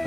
အေ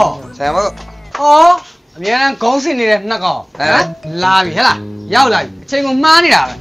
ာ်ဆရာမအော်အများအားခေါင်းစင်နေတဲ့နှစ်ကောင်ဟမ်လာပြီဟဲ့လားရောက်လာပြီအချိန်ကိုမှားနေတာပဲ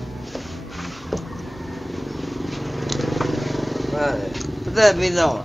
ပတ်သက်ပေးတော့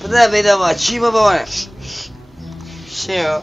ပတ်သက်ပေးတော့မှချီမပေါ်နဲ့ ရှင်းရော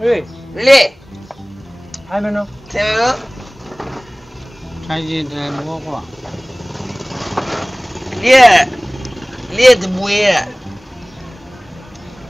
ဟေးလေဟိုင်းမနော်ဆရာမထိုင်ကျင်တယ်ဘောကွာလေလေတမွေးရ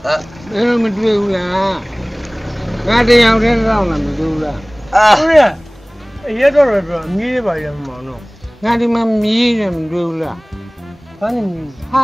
အာဘယ်လိုမတွေ့ဘူးလားငါတယောက်တည်းတော့လည်းမတွေ့ဘူးလားအာဟုတ်ရဲ့အရက်တော့ရပြောအမီးလေးပါရမှာနော်ငါဒီမှာမြည်တယ်မတွေ့ဘူးလားဘာနေမီးဟာ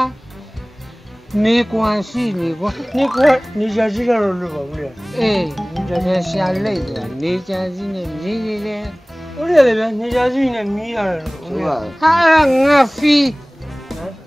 没关系，你我你看你家这个人是不是？哎，你这边下累的，你家这呢，你这呢？我这里边你家这呢，米啊，是吧？他俺飞，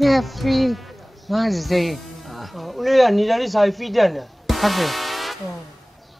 俺飞，俺是谁？我这个你家这啥飞的呢？他是，嗯，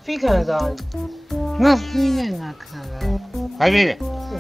飞看的啥？俺飞呢，俺看的。还飞的？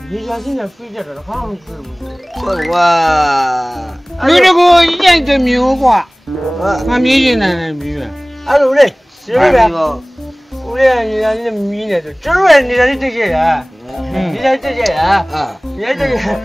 你家这呢，飞的这看不出。哇！你这个眼睛没有挂。 မှမတွေ့ဘူးဟုတ်ဝါလူတကူရိုက်တဲ့မျိုးကွာဟာငါမြည်နေတာလည်းပြီးပဲအဲ့လိုလေရှိရဗျဘောဦးလေးကနေချာလေးမီးနေတော့ကျွတ်ရနေချာလေးတက်ခဲ့တာနေချာတက်ခဲ့တာအာနေတက်ခဲ့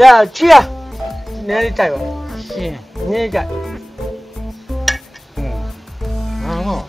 လာချီရနေလေးတိုက်ပါရှင်းနေကြ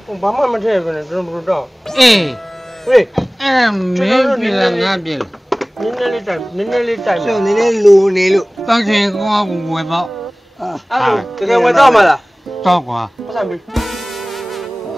ဟောဘာမှမထည့်ဘူးနဲ့ကျွန်တော်ဘယ်လိုတော့အေးဟေးအဲ့မင်းပြီလားငါပြီလားနည်းနည်းလေးတိုက်နည်းနည်းလေးတိုက်ဆိုနေနေလူနေလို့တောက်ချင်ကောကဝယ်ပေါ့ အာအဲ့လိုတကယ်ဝယ်တော့မလားတော့ကွာပတ်စံပြီး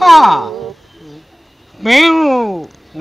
ဟာမင်း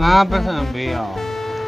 ငါပတ်စံပေးအောင်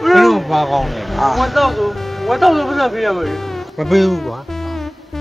ဘယ်လိုပါကောင်းလဲအာဝယ်တော့ဆိုဝယ်တော့ဆိုပတ်စံပေးရမယ်မပေးဘူးကွာ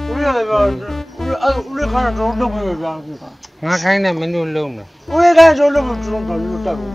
ဦးရလည်းပြောဦးရအဲ့ဦးရခါတော့လုပ်ပြီးပြန်ပြီငါခိုင်းတဲ့မင်းတို့လုံးမယ်ဦးရကဆိုလုပ်ပြီးကျွန်တော်တို့တက်ဘူး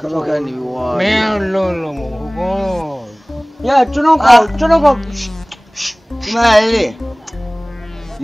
ခမကနေဝါမင်းလုံးလုံးမဟုတ်ကောရကျွန်တော်ကောကျွန်တော်ကောဒီမလေး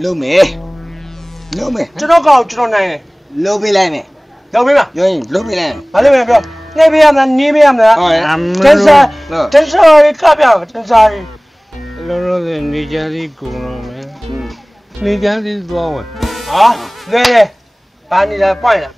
လုံးမယ်လုံးမယ်ကျွန်တော်ကောကျွန်တော်နိုင်တယ်လုံးပေးလိုက်မယ်လုပ်ပေးပါပြောရင်လုံးပေးလိုက်မယ်ဘာလို့မပြောနေပေးရမလားနေပေးရမလားဟုတ်ရဲ့တန်းစားတန်းစားရကပြတန်းစားရလုံးလုံးနဲ့နေကြသည်ကုန်လုံးမယ်နေကြသည်သွားဝင်ဟာလဲလေဘာနေတာပွိုင်လား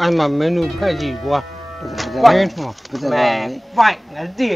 အဲ့မှာမင်းတို့ဖက်ကြည့်ကွာမင်းထွန်းပတ်သက်မဲပါပွိုင်ငါတည်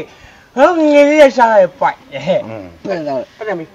ဟောငယ်လေးရရှာရပွိုင်ဟဲ့ပတ်သက်အဲ့ဒါမီ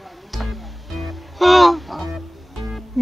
ဟာ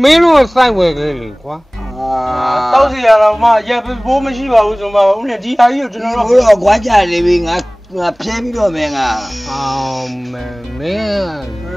မင်းတို့စိုက်ဝယ်ခဲ့လေကွာအာတောက်စီရတော့မှရဘိုးမရှိပါဘူးဆိုမှဦးနဲ့ဒီဟာကြီးကိုကျွန်ကျွန်တော်တော်တို့တို့ကွာကြနေပြီငါငါဖျဲပြီးတော့မယ်ငါအောင်မမင်း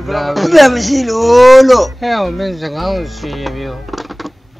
ပတ်သက်မရှိလို့လို့ဟဲ့အောင်မင်းစကားကိုရှင်းရပြော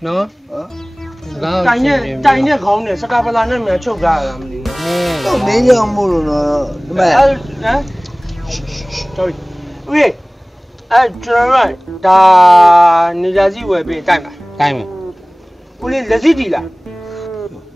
နော်ဟောစကားကိုတိုင်ရှနဲ့င်းရတိုင်နဲ့ခေါင်းနဲ့စကားပလာနဲ့မြန်ချုပ်ကြတာမသိဘူးမင်းတော့မင်းကြောင့်မို့လို့တော့ဒီမဲ့အဲ့ဟမ် sorry ဦးရေ အဲ့ကျွန်တော်ကဒါနေကြစီဝယ်ပြီးတိုက်ပါတိုင်းမဦးလေးလက်စီတီလား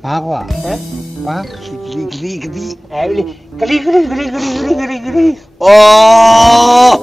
ဘာကွာဟမ်ဘာခီခီခီခီအဲ့ဦးလေးဂလီဂလီဂလီဂလီဂလီဂလီဂလီအော်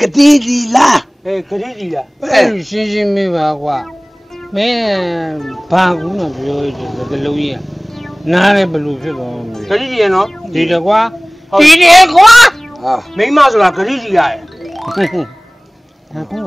ကတိဒီလာဟေးဂလီတီလားအဲ့လိုရှင်းရှင်းမေးပါကွာမင်းဘာကူမပြောရတဲ့ဘယ်လိုကြီးနားလည်းဘယ်လိုဖြစ်သွားမဂလီတီရနော်လဲဒီတကွာဒီတယ်ကွာအာမိမဆိုတာဂလီတီရတယ် ဟာကော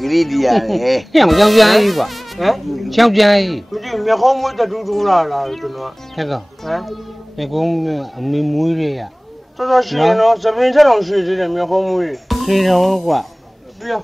ဂရီဒီရတယ်ဟဲ့အောင်ကြောင်ကြားကြီးကွာဟမ်ကြောင်ကြားကြီးသူကြီးမျက်ခုံးမွေးတတူးထိုးလာလားကျွန်တော်ဟဲ့ကောင်ဟမ်မျက်ခုံးအမေမွေးတွေကတော်တော်ရှင်တော့သပင်ချက်တော်ရွှေသေးတယ်မျက်ခုံးမွေးရှင်တော်ကွာပြရ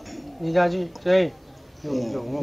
နေကြကြီးသေး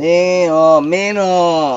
ဟေးတော့မင်းတော့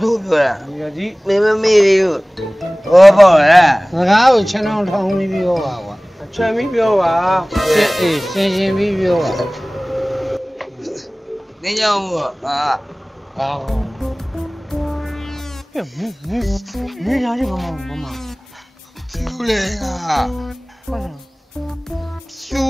သူ့ပြောတာနေကြကြီးမင်းမမေးဘူးဟောပေါ့လားစကားကိုချမ်းအောင်ထောင်းပြီးပြောပါကွာချွေပြီးပြောပါရှင်းအေးရှင်းရှင်းပြီးပြောပါနင်းကြောင့်မို့အာဟာဟဲ့မင်းမင်းမင်းညာကြီးဘာမှဘာမှသူ့လေဟာဘာလဲရှူ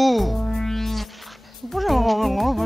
不是我，我我，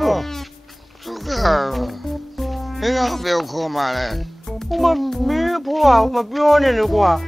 我这个没有表哥嘛嘞？我们没婆，我们表奶奶过。啊！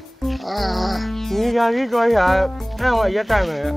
你家里坐下，俺我也站稳。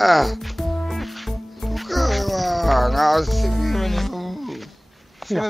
啊！不可能啊！俺是表奶奶，是表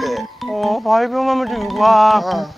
哥。哦，怕表妈妈听话。啊过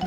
အာ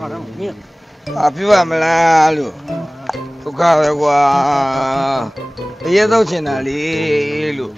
ဟာတော့မင်းအပြပါမလားလို့ဒုက္ခပဲကွာအရေးတော့ချင်တာလေလို့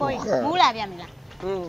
ကိုကြီးမူးလာပြန်ပြီလားဟင်း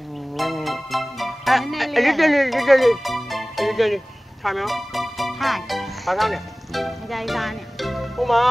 အဲ့အဲ့တက်လေးတက်လေးတက်လေးထားမြောင်းထိုင်ဘာကောင်းလဲအကြိုက်သားနဲ့ဟိုမှာ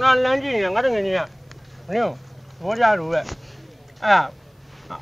ငါလမ်းကြည့်နေငါတငယ်ချင်းကမင်းဘောကြလို့လေအဲ့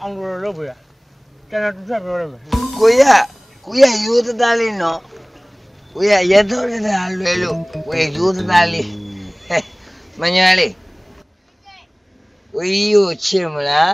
အောင်လို့လုပ်ပြရကျန်တာသူဆက်ပြောရမယ်ကိုရကိုရယူတသားလေးနော်ကိုရရဲတော့တသားလွယ်လို့ဝေယူတသားလေးဟဲ့မညာလေးကိုကြီးကိုချစ်မလား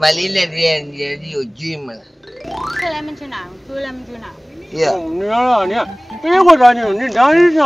မလေးလက်တည်းနေဒီကိုကြွေးမလားဆွဲလည်းမချင်တာဘူးဆွဲလည်းမချင်တာဘူးရနေရတာနေပြေးခွက်သားနေနေဒါလေးက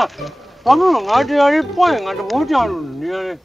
ဘာလို့ငါတရားလေးပွင့်ငါတဘောကြလို့နေရတယ်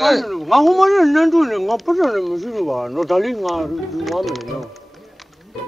ငါဟိုမှာနန်းတွနေငါပတ်စံလည်းမရှိလို့ပါတော့ဒါလေးငါဒီမှာမယ်နော်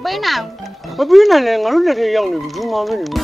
ပေးနိုင်မပြီးနိုင်လဲငါတို့လက်ထဲရောက်နေပြီဒီမှာပဲနေနေဘူး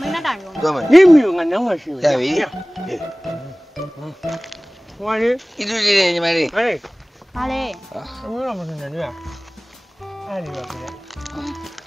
မင်းနဲ့တိုင်ရောတော့မယ်နေမိငါနန်းမှာရှိရပြီဟိုလေးဤသူလေးညီမလေးဟဲ့ဘာလဲအမျိုးတော့မစင်တယ်နေရအဲ့ဒီပါခင်ဗျ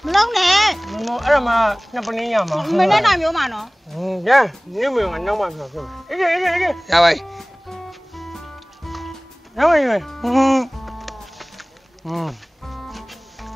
မလုံးနဲ့မမအဲ့ဒါမှနှစ်ပနင်းရမှာမင်းနဲ့တိုင်ရောမှာနော်ဟင်းရနေမိငါနောက်မှပြောဖြစ်အေးအေးအေးအေးရပါရပါ ရဲ့ဟင်းဟင်း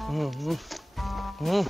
ဟင်းဟင်း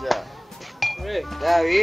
ကြာဟေးရပြီ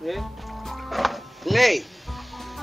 ဟေးလေး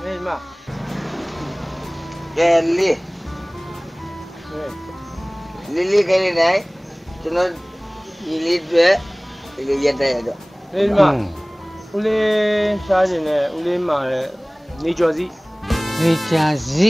ဟေးမကဲလေးဟေးလေးလေးခဲလေးနိုင်ကျွန်တော်ဒီလေးတွေဒီလိုရက်တဲ့ရတော့ဟေးမဦးလေးရှားခြင်း နဲ့ဦးလေးမာတဲ့နေကျော်စီနေချာစီ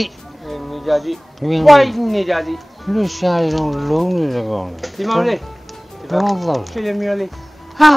နေကြာစီမင်း white နေကြာစီလူရှားရုံလုံးနေကြကောင်ဒီမောင်လေးတော့တော့ချစ်ရမျိုးလေးဟာ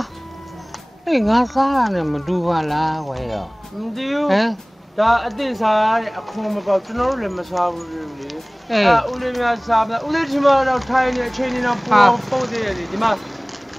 အေးငါစားရနဲ့မတူပါလားဝဲရောမသိဘူးဟမ်ဒါအစ်စ်စားရတဲ့အခွန်မပေါကျွန်တော်တို့လည်းမစားဘူးလေအေးအာဦးလေးများစားမလားဦးလေးဒီမှာတော့ထိုင်နေအချိန်နေတော့ဟာပုံပုံသေးတယ်လေဒီမှာ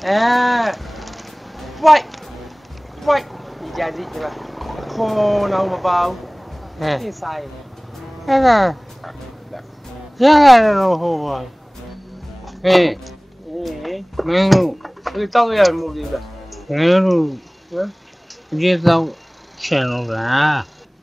အဲ white white ဒီကြစီဒီမှာ ခွန်တော့မပေါဘူးဟဲ့အစ်စ်စားရင်လည်းအဲ့ဒါရရတယ်တော့ဟိုပါဟေးအေးမင်းတို့ဦးလေးတောက်ရရမို့လေးဗျငယ်တို့ဟမ်ဒီတော့ချင်လို့လား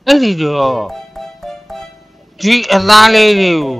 အဲ့ဒီတော့ဒီအသားလေးတွေကို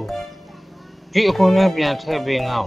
ဒီအခုနဲ့ပြန်ထည့်ပေးငေါ့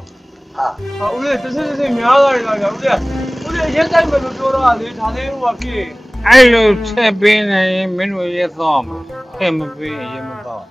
ဟာဦးလေးတစ်စက်တစ်စက်များသွားတယ်လားဗျဦးလေးဦးလေးရက်ဆိုင်မယ်လို့ပြောတော့လေဒါလေးဟိုကဖြစ် အဲ့လိုထည့်ပေးနိုင်ရင်မင်းတို့ရဲတော့မှာထည့်မပေးရင်ရဲမတော့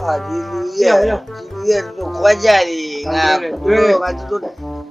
အာဒီလူရဲ့ဒီလူရဲ့တို့ခွဲကြတယ်ငါတို့ငါတို့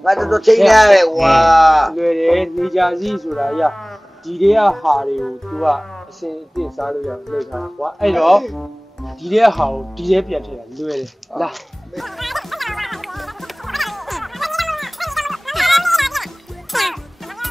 ငါတို့ချိန်ရတယ်ကွာလွယ်တယ်နေကြစီဆိုတာရဒီတွေကဟာတွေကို तू ကအစင်အစ်စားလို့ရလောက်ထားတာကွာအဲ့တော့ဒီတဲ့ဟာကိုဒီတဲ့ပြန်ထည့်တာလွယ်တယ်လာ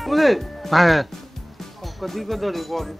ဦးလေးဘာ လဲကတိကတော့လေကွာဘယ်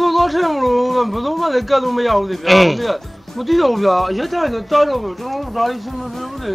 လိုတော့ထည့်မလို့ဘယ်လိုမှလည်းကတ်လို့မရဘူးလေဗျာဦးလေးမသိတော့ဘူးဗျာအရက်တိုင်းတော့တောက်တော့ကျွန်တော်တို့ဒါလေးရှင်းမပြဘူးလေ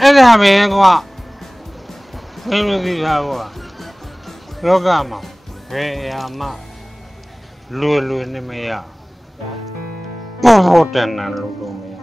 အဲ့ဒါပဲကွာမင်းတို့သိတာကွာလောကမှာဘယ်အရာမှလွယ်လွယ်နဲ့မရပေါ်ပေါ်တန်တန်လို့လို့မရ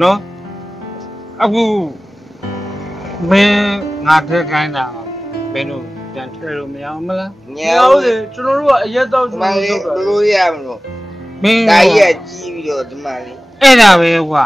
နော်အခုမင်းငါထက်ခိုင်းတာမင်းတို့ ပြန်ထည့်လို့မရဘူးမလားညညောောင်းင်းလေကျွန်တော်တို့ကအရက်တော့ဒီကျွန်မတော်လေးတို့ဘလုပ်တာလို့ရမလို့မင်းဒါကြီးကကြီးပြီးတော့ဒီမလေးအဲ့ဒါပဲကွာ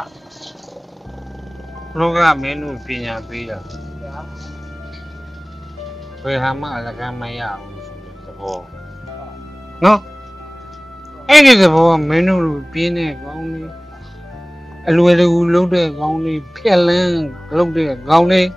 လောကမင်းတို့ပညာပေးတာဘယ်ဟာမှအလကားမရဘူးဆိုတဲ့သဘောနော်အဲ့ဒီသဘောကမင်းတို့လိုပြင်းတဲ့ကောင်းလေးအလွယ်တကူလုံးတဲ့ကောင်းလေးဖျက်လန်းလုံးတဲ့ကောင်းလေး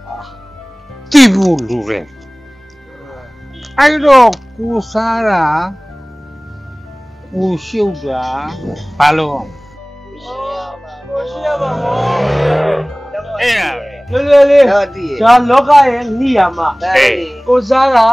ကြည့်ဖို့လိုတယ် အဲ့တော့ကိုစားတာကိုရှုပ်တာဘာလို့အောင်ကိုရှိရပါဘောအဲ့ဒါပဲလေလေလေတော့တည်ဒါလောကရဲ့နိယာမဒါလေးကိုစားတာ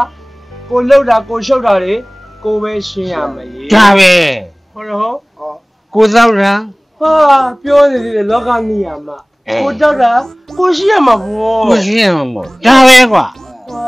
ကိုလှုပ်တာကိုရှုပ်တာတွေကိုပဲရှင်းရမယ်လေဒါပဲဟဟုတ်တယ်ဟုတ်ကိုသောက်တာဟာပြောနေတယ်လောကနိယာမအေးကိုကြောက်တာကိုရှိရမှာဘောကိုရှင်းမှာမို့ဒါပဲကွာ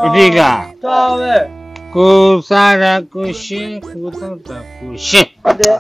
အဓိကဒါပဲ ကိုစားတာကိုရှင်းကိုသောက်တာကိုရှင်းဟုတ်တယ်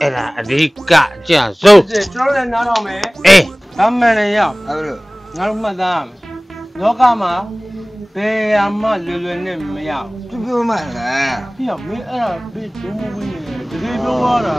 အဲ့ဒါအဓိကအကျဆုံးဒီကျွန်တော်လည်းနားတော့မယ်အေးဒါမှန်တယ်ရောက်ဟုတ်လို့ငါတို့မှတ်သားရမယ်လောကမှာဘယ်အမှလွယ်လွယ်နဲ့မရဘူးသူပြောမှလားပြရမင်းအဲ့ဒါဘေးဒုံမဝင်းနေတယ်တကယ်ပြောရတာ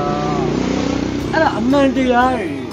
အဲ့ဒါအမှန်တရားကြီး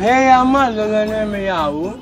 ဘယ်အမှလွယ်လွယ်နဲ့မရဘူး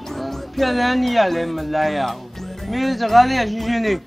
ဖြက်လန်းကြီးကလည်းမလိုက်ရဘူးမင်းစကားလေးကရှင်းရှင်းလေး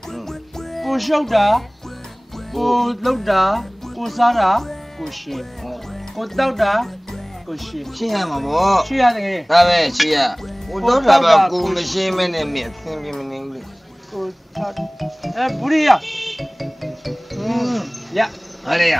ကိုရှုပ်တာကိုလှုပ်တာကိုစားတာကိုရှင်းကိုတောက်တာကိုရှင်းရှင်းရမှာပေါ့ရှင်းရတယ်ဒါပဲရှင်းရဟိုတော့တာပါကိုမရှင်းမဲနဲ့မြင်သင်ပြမနေဘူးလေကိုထားအဲဘူရီရอืมရဟာလေရ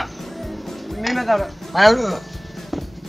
မင်းမတော့ဟာလို့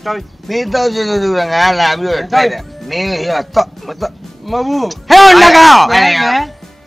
တော်မင်းတော့ကျလို့သူကငါလာပြီးတော့တိုက်တယ်မင်းကတော့မတော့မဘူးဟဲ့နကောင်အဲ့ရ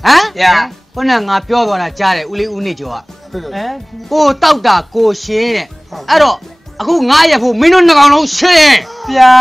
ဟမ်ရခုနကငါပြောသွားတာကြားတယ်ဦးလေးဦးနေကျော်ကအဲကိုတောက်တာကိုရှင်းတဲ့အဲ့တော့အခုငါရက်ဖို့မင်းတို့နှကောင်လုံးရှင်းပြာ